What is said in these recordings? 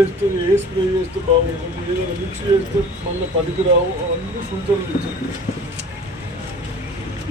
ఏది ఏ స్ప్రే చేస్తే బాగుంటుంది ఏదైనా మిక్స్ చేస్తే మళ్ళీ పనికి రావు. అవన్నీ సూచనలు ఇచ్చింది.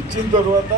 ఇచ్చిన తర్వాత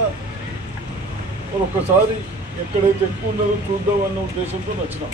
ఒక్కసారి ఎక్కడైతే ఎక్కువ ఉన్నదో చూద్దాం అన్న ఉద్దేశంతో నచ్చినాం.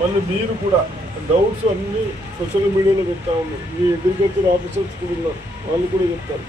మళ్ళీ మీరు కూడా డౌట్స్ అన్నీ సోషల్ మీడియాలో పెడతా ఉన్నారు. మీ అగ్రికల్చర్ ఆఫీసర్స్ కూడా ఉన్నారు. వాళ్ళు కూడా చెప్తారు.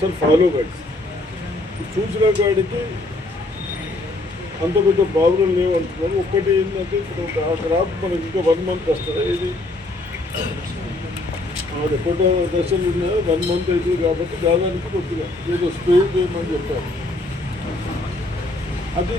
సార్ ఫాలో కాడి చూసిన కాడికి అంత పెద్ద ప్రాబ్లం లేవు అంటున్నారు ఒక్కటి ఏంటంటే ఇప్పుడు ఆ క్రాప్ మనకి ఇంకా వన్ మంత్ వస్తుంది. ఇది అది ఒకటో దశలు ఉన్నాయి వన్ మంత్ అవుతుంది కాబట్టి దాదానికి కొద్దిగా ఏదో స్ప్రే చేయమని చెప్పారు. అది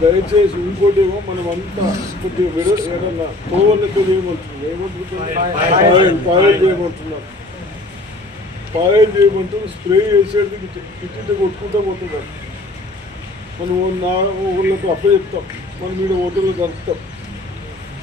దయచేసి ఇంకోటి ఏమో మనం అంతా కొద్దిగా విడ ఏదన్నా తోవలు ఎక్కువ చేయమంటున్నాం ఏమంటున్నారు పాయల్ చేయమంటున్నారు పాయల్ చేయమంటూ స్ప్రే చేసేది ఇటు కొట్టుకుంటూ పోతున్నారు మనం ఓ నా చెప్తాం. మనం మీద ఓటర్లు కలుపుతాం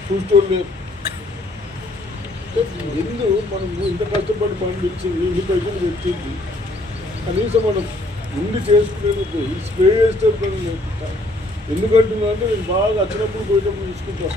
చూసేటోళ్ళు. లేరు ఎందు మనం ఇంత కష్టపడి పండించింది ఇన్ని పైసలు పెట్టింది కనీసం మనం ఉండి చేసుకునేందుకు స్ప్రే చేస్తే పని లేకుండా ఎందుకంటున్నా అంటే నేను బాగా వచ్చినప్పుడు పోయినప్పుడు తీసుకుంటూ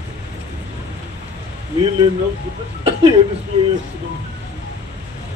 నీళ్ళు లేనప్పుడు ఏది స్ప్రే చేస్తున్నాం?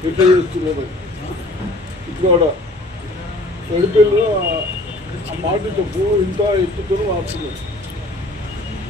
ఎట్లా చేస్తున్నాం ఇప్పుడు ఆడ నడిపేళ్ళు మాటతో పో ఇంత ఎత్తుకొని వాడుతున్నాం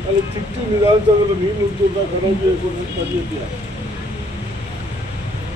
అలా తిట్టి నిదానంగా నీళ్ళు ఉంటుందా ఖరాబ్ చేయకుండా పని చెప్పి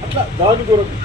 అట్లా దాని కొరకు.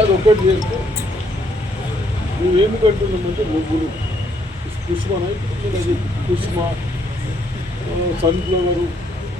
అది ఒక్కటి చేస్తే నువ్వు ఎందుకంటున్నామంటే నువ్వులు. కుష్మా అది కుష్మ సన్ఫ్లవరు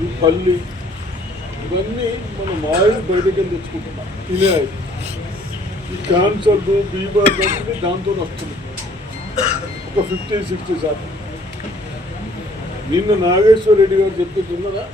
ఈ పల్లి ఇవన్నీ మనం ఆయిల్ బయటకెళ్ళి తెచ్చుకుంటున్నాం. తినే క్యాన్సర్ బీబర్ అన్నీ దాంతో వస్తుంది ఒక ఫిఫ్టీ సిక్స్టీ శాతం. నిన్న నాగేశ్వర రెడ్డి గారు చెప్తున్నారా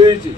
ఏజీ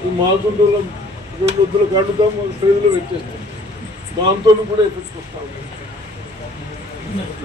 ఈ రెండు వద్దులు కడుతాం ప్రజలు పెట్టేస్తాం. దాంతో కూడా ఎఫెక్ట్ వస్తా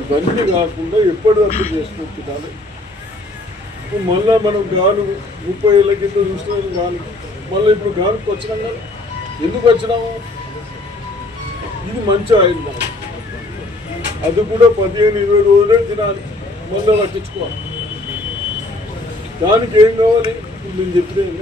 ఇవన్నీ కాకుండా ఎప్పటికప్పుడు చేసుకొని తినాలి ఇప్పుడు మళ్ళీ మనం గాను ముప్పై ఏళ్ళ కింద చూసిన గాను మళ్ళీ ఇప్పుడు గానుకు వచ్చినాం కదా ఎందుకు వచ్చినాము ఇది మంచి ఆయిల్ మనం అది కూడా పదిహేను ఇరవై రోజులే తినాలి. మళ్ళీ పట్టించుకోవాలి దానికి ఏం కావాలి? ఇప్పుడు నేను చెప్పిన ఏం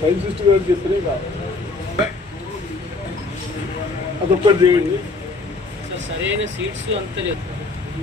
సైంటిస్ట్ గారు చెప్పినే కావాలి అదొక్కటి చేయండి. సరైన సీట్స్ అంత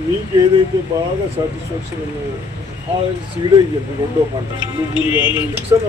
మీకు ఏదైతే బాగా సాటిస్ఫాక్షన్ ఉన్నాయో ఆ సీడే ఇవ్వండి రెండో పంట. నువ్వులు కానీ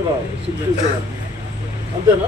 రావాలి శిక్షణ అంతేనా?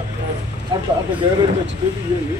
అట్లా అట్లా గ్యారేజ్ వచ్చేది ఇవ్వండి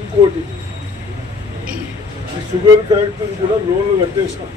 ఇంకోటి ఈ షుగర్ ఫ్యాక్టరీని కూడా లోన్లు కట్టేసినాం.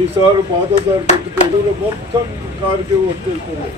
ఈ సారు పాత సార్ పెట్టుకోవడం మొత్తం కారుకి వచ్చేస్తుంది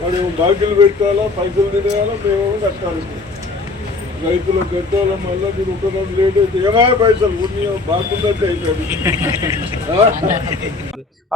వాడేమో బాకీలు పెట్టాలా పైసలు తినేయాలా మేమేమో కట్టాలి. రైతులకు కట్టాలా మళ్ళీ మీరు ఒక రెండు లేట్ అయితే ఏమైనా పైసలు బాగున్నట్టు అవుతుంది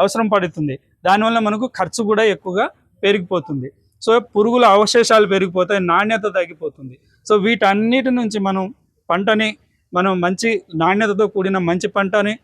అవసరం పడుతుంది. దానివల్ల మనకు ఖర్చు కూడా ఎక్కువగా పెరిగిపోతుంది. సో పురుగుల అవశేషాలు పెరిగిపోతాయి నాణ్యత తగ్గిపోతుంది. సో వీటన్నిటి నుంచి మనం పంటని మనం మంచి నాణ్యతతో కూడిన మంచి పంటని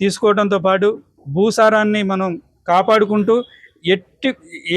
తీసుకోవడంతో పాటు భూసారాన్ని మనం కాపాడుకుంటూ ఎట్టి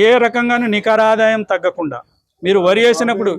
ఏ రకంగానూ నికర ఆదాయం తగ్గకుండా మీరు వరి వేసినప్పుడు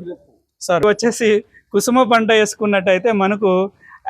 సార్ వచ్చేసి కుసుమ పంట వేసుకున్నట్టయితే మనకు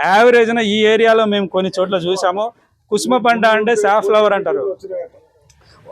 యావరేజ్న ఈ ఏరియాలో మేము కొన్ని చోట్ల చూసాము. కుసుమ పంట అంటే సాఫ్లవర్ అంటారు.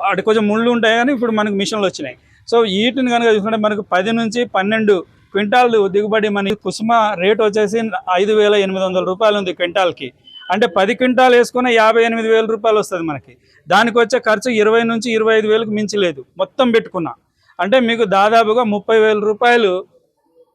వాటి కొంచెం ముళ్ళు ఉంటాయి కానీ ఇప్పుడు మనకు మిషన్లు వచ్చినాయి. సో వీటిని కనుక చూసుకుంటే మనకు పది నుంచి పన్నెండు క్వింటాల్ దిగుబడి మన కుసుమ రేట్ వచ్చేసి ఐదు వేల ఎనిమిది వందల రూపాయలు ఉంది క్వింటాల్కి. అంటే పది క్వింటాల్ వేసుకున్న యాభై ఎనిమిది వేల రూపాయలు వస్తుంది మనకి. దానికి వచ్చే ఖర్చు ఇరవై నుంచి ఇరవై ఐదు వేలకు మించి లేదు. మొత్తం పెట్టుకున్నా. అంటే మీకు దాదాపుగా ముప్పై వేల రూపాయలు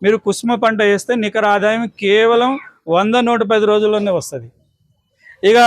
మీరు కుసుమ పంట వేస్తే నికర ఆదాయం కేవలం వంద నూట పది రోజుల్లోనే వస్తుంది. ఇక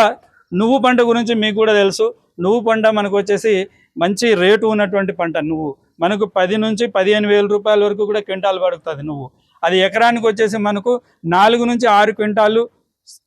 నువ్వు పంట గురించి మీకు కూడా తెలుసు. నువ్వు పంట మనకు వచ్చేసి మంచి రేటు ఉన్నటువంటి పంట నువ్వు. మనకు పది నుంచి పదిహేను వేల రూపాయల వరకు కూడా క్వింటాలు పడుతుంది నువ్వు. అది ఎకరానికి వచ్చేసి మనకు నాలుగు నుంచి ఆరు క్వింటాలు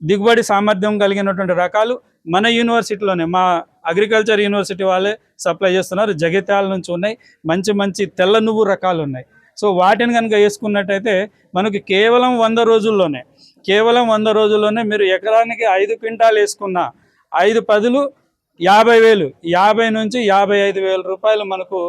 దిగుబడి సామర్థ్యం కలిగినటువంటి రకాలు మన యూనివర్సిటీలోనే. మా అగ్రికల్చర్ యూనివర్సిటీ వాళ్ళే సప్లై చేస్తున్నారు. జగిత్యాల నుంచి ఉన్నాయి. మంచి మంచి తెల్ల నువ్వు రకాలు ఉన్నాయి. సో వాటిని కనుక వేసుకున్నట్టయితే మనకి కేవలం వంద రోజుల్లోనే కేవలం వంద రోజుల్లోనే మీరు ఎకరానికి ఐదు క్వింటాలు వేసుకున్న ఐదు పదులు యాభై వేలు యాభై నుంచి యాభై ఐదు వేల రూపాయలు మనకు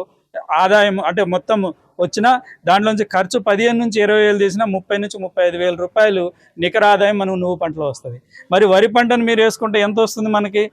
ఆదాయం అంటే మొత్తం వచ్చిన దాంట్లోంచి ఖర్చు పదిహేను నుంచి ఇరవై వేలు తీసినా ముప్పై నుంచి ముప్పై ఐదు వేల రూపాయలు నికర ఆదాయం మనకు నువ్వు పంటలో వస్తుంది. మరి వరి పంటను మీరు వేసుకుంటే ఎంత వస్తుంది మనకి?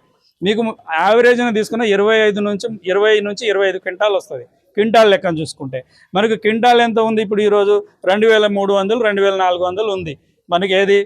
మీకు యావరేజ్గా తీసుకున్న ఇరవై ఐదు నుంచి ఇరవై నుంచి ఇరవై ఐదు క్వింటాల్ వస్తుంది. క్వింటాల్ లెక్కను చూసుకుంటే. మనకు క్వింటాల్ ఎంత ఉంది? ఇప్పుడు ఈరోజు రెండు వేల మూడు వందలు రెండు వేల నాలుగు వందలు ఉంది. మనకి ఏది?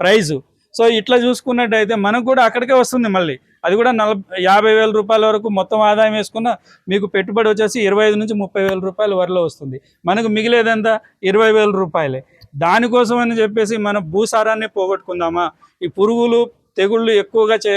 ప్రైజు. సో ఇట్లా చూసుకున్నట్టయితే మనకు కూడా అక్కడికే వస్తుంది మళ్ళీ. అది కూడా నలభై యాభై వేల రూపాయల వరకు మొత్తం ఆదాయం వేసుకున్న మీకు పెట్టుబడి వచ్చేసి ఇరవై ఐదు నుంచి ముప్పై వేల రూపాయల వరలో వస్తుంది. మనకు మిగిలేదంత ఇరవై వేల రూపాయలే. దానికోసం అని చెప్పేసి మన భూసారాన్ని పోగొట్టుకుందామా? ఈ పురుగులు తెగుళ్ళు ఎక్కువగా చే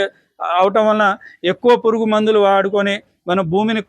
అవటం వలన ఎక్కువ పురుగు మందులు వాడుకొని మన భూమిని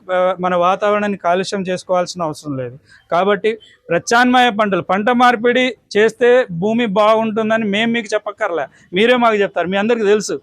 మన వాతావరణాన్ని కాలుష్యం చేసుకోవాల్సిన అవసరం లేదు. కాబట్టి ప్రత్యామ్నాయ పంటలు పంట మార్పిడి చేస్తే భూమి బాగుంటుందని మేము మీకు చెప్పక్కర్లే. మీరే మాకు చెప్తారు. మీ అందరికీ తెలుసు.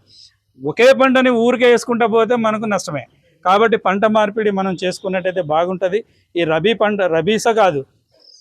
ఒకే పంటని ఊరికే వేసుకుంటా పోతే మనకు నష్టమే. కాబట్టి పంట మార్పిడి మనం చేసుకున్నట్టయితే బాగుంటుంది. ఈ రబీ పంట రబీస కాదు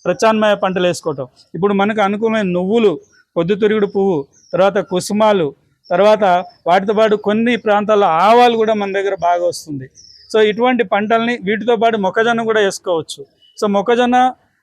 ప్రత్యామ్నాయ పంటలు వేసుకోవటం. ఇప్పుడు మనకు అనుకూలమైన నువ్వులు పొద్దుతిరుగుడు పువ్వు తర్వాత కుసుమాలు తర్వాత వాటితో పాటు కొన్ని ప్రాంతాల్లో ఆవాలు కూడా మన దగ్గర బాగా వస్తుంది. సో ఇటువంటి పంటల్ని వీటితో పాటు మొక్కజొన్న కూడా వేసుకోవచ్చు. సో మొక్కజొన్న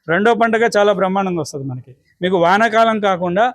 రెండో పంటగా చాలా బ్రహ్మాండంగా వస్తుంది మనకి. మీకు వానాకాలం కాకుండా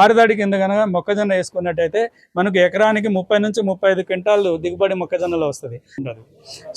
ఆరుదాడి కింద కనుక మొక్కజొన్న వేసుకున్నట్టయితే మనకు ఎకరానికి ముప్పై నుంచి ముప్పై ఐదు క్వింటాలు దిగుబడి మొక్కజొన్నలో వస్తుంది.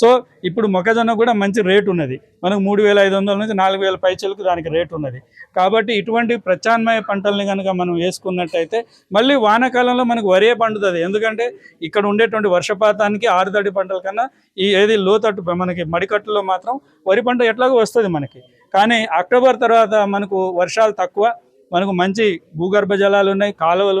సో ఇప్పుడు మొక్కజొన్న కూడా మంచి రేటు ఉన్నది. మనకు మూడు వేల ఐదు వందల నుంచి నాలుగు వేల పైచలకు దానికి రేటు ఉన్నది. కాబట్టి ఇటువంటి ప్రత్యామ్నాయ పంటల్ని కనుక మనం వేసుకున్నట్టయితే మళ్ళీ వానాకాలంలో మనకు వరే పండుతుంది. ఎందుకంటే ఇక్కడ ఉండేటువంటి వర్షపాతానికి ఆరుదడి పంటల కన్నా ఈ ఏది లోతట్టు మనకి మడికట్టులో మాత్రం వరి పంట ఎట్లాగో వస్తుంది మనకి. కానీ అక్టోబర్ తర్వాత మనకు వర్షాలు తక్కువ మనకు మంచి భూగర్భ జలాలు ఉన్నాయి కాలువలు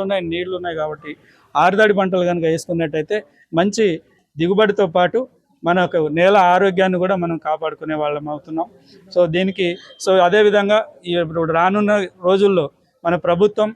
ఉన్నాయి నీళ్ళు ఉన్నాయి కాబట్టి ఆరుదడి పంటలు కనుక వేసుకున్నట్టయితే మంచి దిగుబడితో పాటు మన యొక్క నేల ఆరోగ్యాన్ని కూడా మనం కాపాడుకునే వాళ్ళం అవుతున్నాం. సో దీనికి సో అదేవిధంగా ఈ ఇప్పుడు రానున్న రోజుల్లో మన ప్రభుత్వం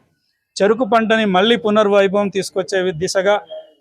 చెరుకు పంటని మళ్ళీ పునర్వైభవం తీసుకొచ్చే దిశగా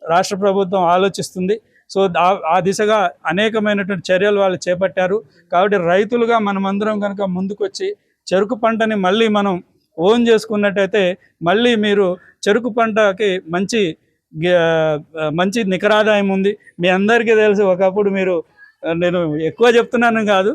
రాష్ట్ర ప్రభుత్వం ఆలోచిస్తుంది. సో ఆ- ఆ దిశగా అనేకమైనటువంటి చర్యలు వాళ్ళు చేపట్టారు. కాబట్టి రైతులుగా మనమందరం కనుక ముందుకొచ్చి చెరుకు పంటని మళ్ళీ మనం ఓన్ చేసుకున్నట్టయితే మళ్ళీ మీరు చెరుకు పంటకి మంచి మంచి నికరాదాయం ఉంది. మీ అందరికీ తెలుసు ఒకప్పుడు మీరు నేను ఎక్కువ చెప్తున్నాను కాదు.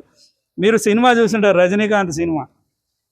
మీరు సినిమా చూసింటారు రజనీకాంత్ సినిమా.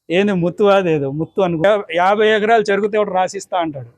ఏంది ముత్తు అదేదో ముత్తు అను యాభై ఎకరాలు చెరుకు తోట రాసిస్తా అంటాడు.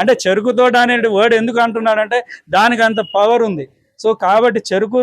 అంటే చెరుకు తోట అనే వర్డ్ ఎందుకు అంటున్నాడంటే దానికి అంత పవర్ ఉంది. సో కాబట్టి చెరుకు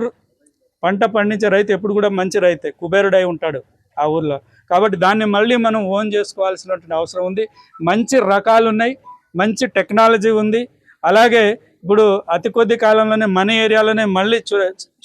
పంట పండించే రైతు ఎప్పుడు కూడా మంచి రైతే కుబేరుడై ఉంటాడు ఆ ఊర్లో. కాబట్టి దాన్ని మళ్ళీ మనం ఓన్ చేసుకోవాల్సినటువంటి అవసరం ఉంది. మంచి రకాలు ఉన్నాయి మంచి టెక్నాలజీ ఉంది. అలాగే ఇప్పుడు అతి కొద్ది కాలంలోనే మన ఏరియాలోనే మళ్ళీ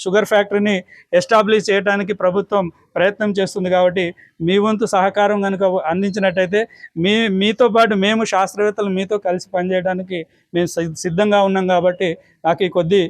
షుగర్ ఫ్యాక్టరీని ఎస్టాబ్లిష్ చేయడానికి ప్రభుత్వం ప్రయత్నం చేస్తుంది కాబట్టి మీ వంతు సహకారం కనుక అందించినట్టయితే మీ మీతో పాటు మేము శాస్త్రవేత్తలు మీతో కలిసి పనిచేయడానికి మేము సి- సిద్ధంగా ఉన్నాం కాబట్టి నాకు ఈ కొద్ది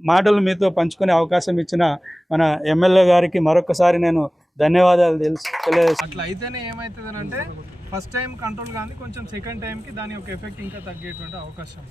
మాటలు మీతో పంచుకునే అవకాశం ఇచ్చిన మన ఎమ్మెల్యే గారికి మరొకసారి నేను ధన్యవాదాలు తెలుసు అట్లా అయితేనే ఏమవుతుంది అంటే ఫస్ట్ టైం కంట్రోల్ కానీ కొంచెం సెకండ్ టైంకి దాని యొక్క ఎఫెక్ట్ ఇంకా తగ్గేటువంటి అవకాశం.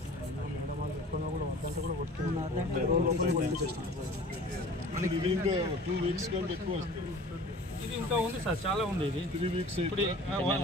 ఇది ఇంకా ఉంది సార్ చాలా ఉంది ఇది. త్రీ వీక్స్ ఇప్పుడు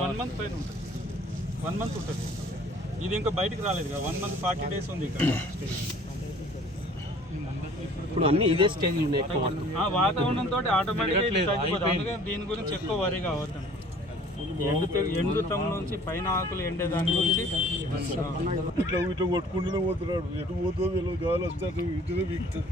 వన్ మంత్ పైన ఉంటుంది. వన్ మంత్ ఉంటుంది. ఇది ఇంకా బయటికి రాలేదు కదా వన్ మంత్ ఫార్టీ డేస్ ఉంది ఇంకా ఇప్పుడు అన్ని ఇదే స్టేజ్ ఉన్నాయి ఎక్కువ మొత్తం. ఆ వాతావరణంతో ఆటోమేటిక్గా తగ్గిపోతుంది. అందుకని దీని గురించి ఎక్కువ వరి కావద్దు. ఎండు ఎండుతం నుంచి పైన ఆకులు ఎండే దాని గురించి ఇట్లా ఇట్లా కొట్టుకుంటూనే పోతున్నాడు. ఎటు పోతుందో తెలియదు గాలి వస్తాడు ఇటునే వీక్తుంది.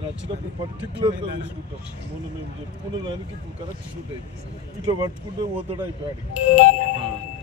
నచ్చినప్పుడు పర్టికులర్గా తీసుకుంటాం. మొన్న మేము చెప్పుకున్న దానికి ఇప్పుడు కరెక్ట్ అయింది ఇట్లా పట్టుకుంటే పోతాడు అయిపోయాడు.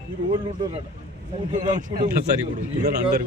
మీరు ఓళ్ళు ఉంటారు ఆడ. ఊళ్ళో నడుచుకుంటూ సార్ ఇప్పుడు అందరూ.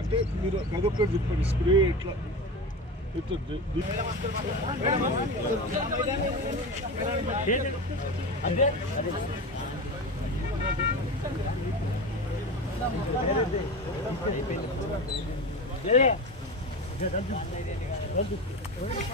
అంటే మీరు అదొక్కటి చెప్పండి స్ప్రే ఎట్లా ఎట్లా డి-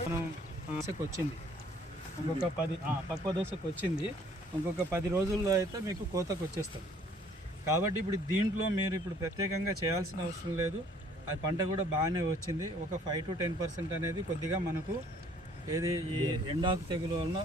మనం దశకు వచ్చింది ఇంకొక పది ఆ, పక్వ దశకు వచ్చింది ఇంకొక పది రోజుల్లో అయితే మీకు కోతకు వచ్చేస్తుంది. కాబట్టి ఇప్పుడు దీంట్లో మీరు ఇప్పుడు ప్రత్యేకంగా చేయాల్సిన అవసరం లేదు. అది పంట కూడా బాగానే వచ్చింది. ఒక ఫైవ్ టు టెన్ పర్సెంట్ అనేది కొద్దిగా మనకు ఏది ఈ ఎండాకు తెగులు వలన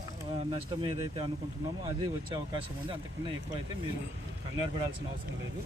నష్టం ఏదైతే అనుకుంటున్నామో అది వచ్చే అవకాశం ఉంది. అంతకన్నా ఎక్కువ అయితే మీరు కంగారు పడాల్సిన అవసరం లేదు.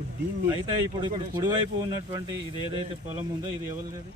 అయితే ఇప్పుడు ఇప్పుడు కుడివైపు ఉన్నటువంటి ఇది ఏదైతే పొలం ఉందో ఇది ఎవరిది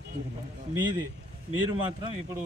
మీది. మీరు మాత్రం ఇప్పుడు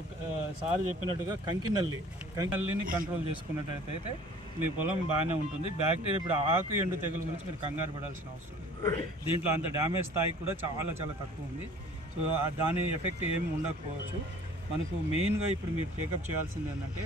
సార్ చెప్పినట్టుగా కంకినల్లి. కంకినల్లిని కంట్రోల్ చేసుకున్నట్టయితే మీ పొలం బాగానే ఉంటుంది. బ్యాక్టీరియా ఇప్పుడు ఆకు ఎండు తెగులు గురించి మీరు కంగారు పడాల్సిన అవసరం దీంట్లో అంత డ్యామేజ్ స్థాయి కూడా చాలా చాలా తక్కువ ఉంది. సో దాని ఎఫెక్ట్ ఏమి ఉండకపోవచ్చు. మనకు మెయిన్గా ఇప్పుడు మీరు టేకప్ చేయాల్సింది ఏంటంటే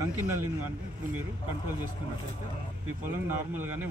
కంకినల్లిని కనుక ఇప్పుడు మీరు కంట్రోల్ చేసుకున్నట్టయితే మీ పొలం నార్మల్గానే